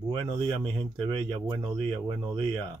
Buenos días, mi gente bella. Buenos días, buenos días.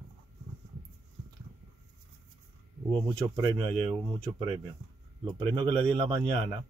Hubo muchos premios ayer, hubo muchos premios. Los premios que le di en la mañana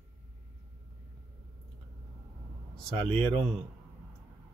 salieron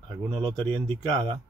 algunos lotería indicada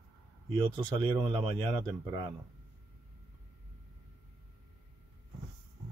y otros salieron en la mañana temprano.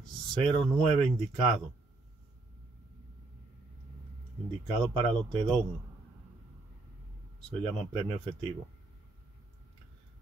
09 indicado. Indicado para Lotedón. Se llaman premio efectivo.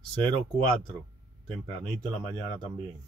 04 tempranito en la mañana también.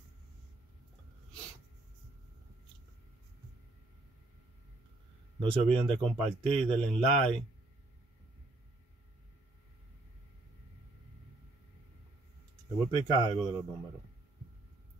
No se olviden de compartir, denle like. Les voy a explicar algo de los números.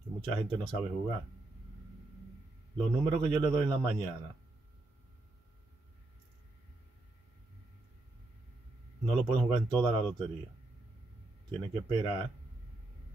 Que mucha gente no sabe jugar. Los números que yo le doy en la mañana. No lo pueden jugar en toda la lotería. Tienen que esperar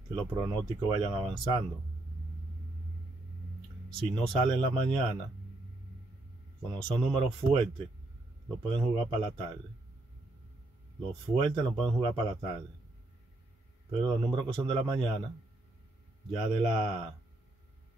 que los pronósticos vayan avanzando. Si no sale en la mañana, cuando son números fuertes, lo pueden jugar para la tarde. Los fuertes lo pueden jugar para la tarde. Pero los números que son de la mañana, ya de la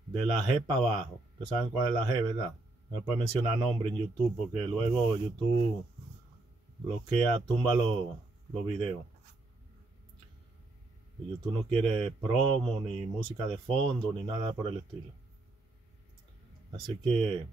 de la G para abajo, ustedes saben cuál es la G, ¿verdad? No se puede mencionar nombre en YouTube porque luego YouTube bloquea, tumba los, los videos. YouTube no quiere promo, ni música de fondo, ni nada por el estilo. Así que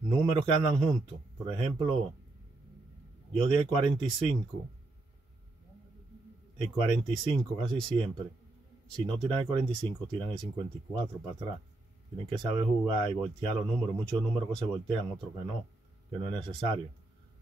números que andan juntos. Por ejemplo, yo di el 45. El 45 casi siempre. Si no tiran el 45, tiran el 54 para atrás. Tienen que saber jugar y voltear los números. Muchos números que se voltean, otros que no, que no es necesario.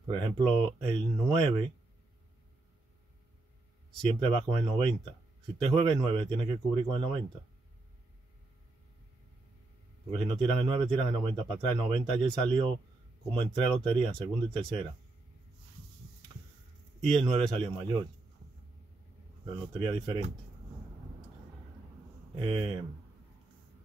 Por ejemplo, el 9 siempre va con el 90. Si usted juega el 9, tiene que cubrir con el 90. Porque si no tiran el 9, tiran el 90 para atrás. El 90 ayer salió como en tres loterías, en segunda y tercera. Y el 9 salió mayor. Pero lotería diferente.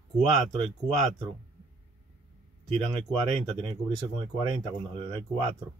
4, eh, el 4. Tiran el 40, tienen que cubrirse con el 40 cuando se le da el 4.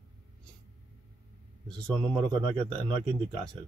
Esos son números que no hay que, no hay que indicárselo.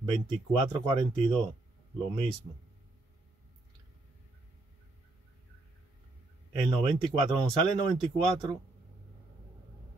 24, 42, lo mismo. el 94. Cuando sale el 94,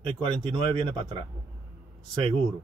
el 49 viene para atrás. Seguro.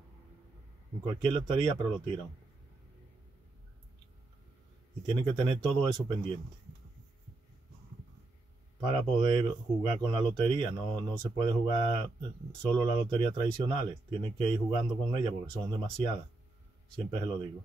En cualquier lotería, pero lo tiran. Y tienen que tener todo eso pendiente. Para poder jugar con la lotería. No, no se puede jugar solo la lotería tradicionales. Tienen que ir jugando con ella porque son demasiadas. Siempre se lo digo.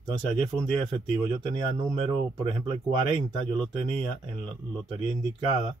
Entonces ayer fue un día efectivo. Yo tenía número, por ejemplo, el 40, yo lo tenía en la lotería indicada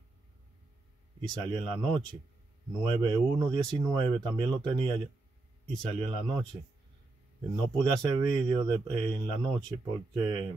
y salió en la noche. 9119 también lo tenía y salió en la noche. No pude hacer vídeo en la noche porque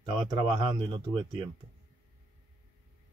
estaba trabajando y no tuve tiempo.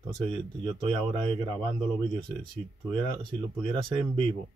Entonces yo estoy ahora grabando los vídeos. Si, tuviera, si lo pudiera hacer en vivo,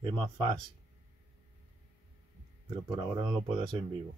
es más fácil. Pero por ahora no lo puedo hacer en vivo.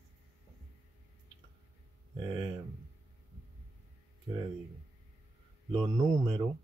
Eh, ¿Qué le digo? Los números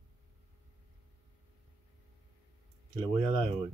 que le voy a dar hoy.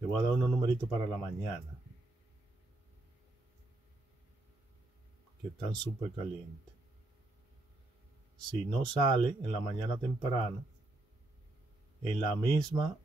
Le voy a dar unos numeritos para la mañana. Que están súper calientes. Si no sale en la mañana temprano, en la misma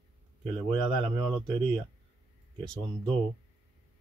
que le voy a dar, la misma lotería, que son dos,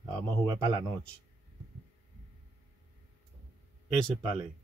la vamos a jugar para la noche ese palé.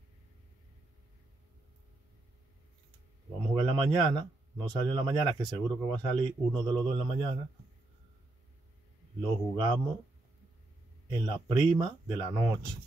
Vamos a jugar en la mañana. No salió en la mañana, que seguro que va a salir uno de los dos en la mañana. Lo jugamos en la prima de la noche.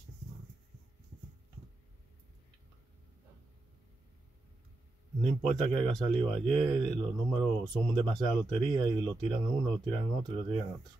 No importa que haya salido ayer, los números son demasiada lotería y lo tiran uno, lo tiran otro y lo tiran otro.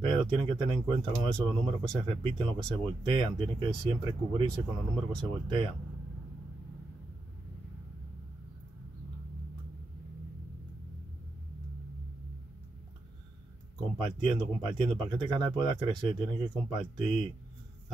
Pero tienen que tener en cuenta con eso los números que se repiten, los que se voltean. Tienen que siempre cubrirse con los números que se voltean. Compartiendo, compartiendo. Para que este canal pueda crecer, tienen que compartir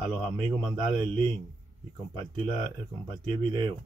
a los amigos, mandarle el link y compartir, la, compartir el video.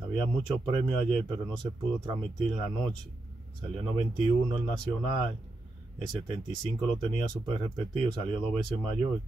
Había muchos premios ayer, pero no se pudo transmitir en la noche. Salió 91 el Nacional, el 75 lo tenía súper repetido, salió dos veces mayor.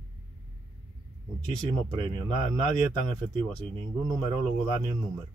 Muchísimos premios. nadie es tan efectivo así. Ningún numerólogo da ni un número.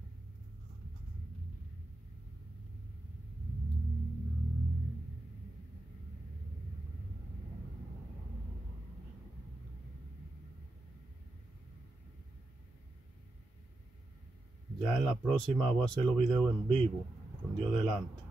Ya en la próxima voy a hacer los videos en vivo, con Dios delante,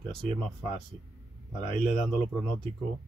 que así es más fácil, para irle dando los pronósticos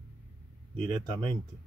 directamente.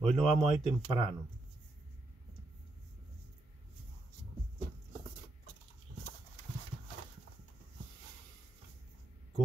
Hoy no vamos a ir temprano.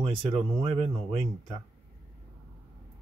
Con el 0990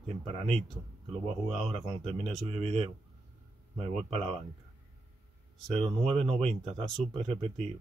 tempranito, que lo voy a jugar ahora cuando termine de subir video, me voy para la banca. 0990 está súper repetido.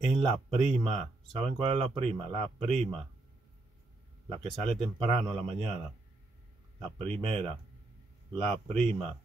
En la prima, ¿saben cuál es la prima? La prima, la que sale temprano en la mañana, la primera, la prima.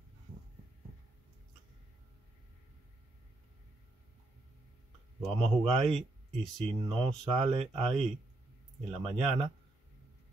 Lo vamos a jugar ahí y si no sale ahí en la mañana,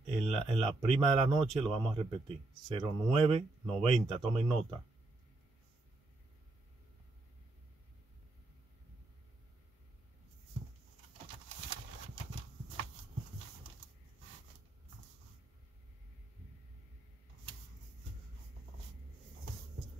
en la, en la prima de la noche lo vamos a repetir. 0990, tomen nota.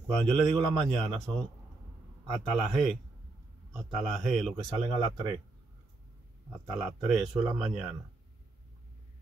Cuando yo le digo la mañana, son hasta la G, hasta la G, lo que salen a las 3 hasta las 3, eso es la mañana.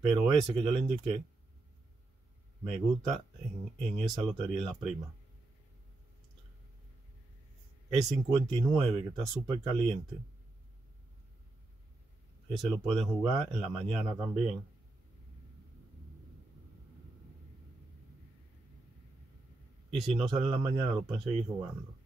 Pero ese que yo le indiqué, me gusta en, esa lotería, en la prima. El 59, que está súper caliente. Ese lo pueden jugar en la mañana también. Y si no sale en la mañana, lo pueden seguir jugando.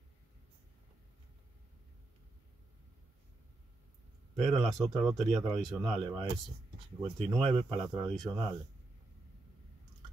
Pero en las otras loterías tradicionales va ese. 59 para las tradicionales.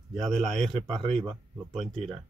Ya de la R para arriba lo pueden tirar.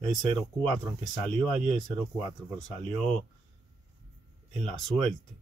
El 04, aunque salió ayer el 04, pero salió en la suerte.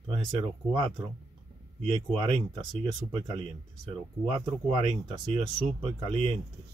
Entonces el 04 y el 40 sigue súper caliente. 0440 sigue súper caliente.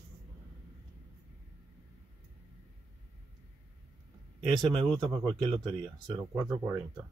Ese me gusta para cualquier lotería, 0440.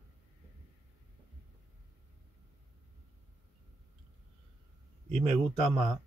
Y me gusta más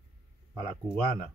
para la cubana,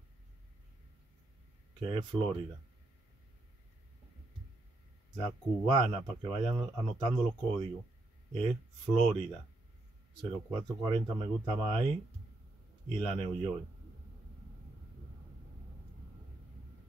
que es Florida. La cubana, para que vayan anotando los códigos, es Florida. 0440 me gusta más ahí. Y la New York.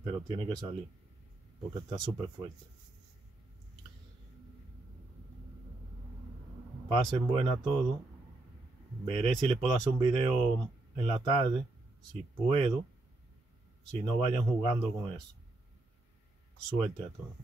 Pero tiene que salir. Porque está súper fuerte. Pasen buena todo. Veré si le puedo hacer un video en la tarde. Si puedo. Si no vayan jugando con eso. Suerte a todos.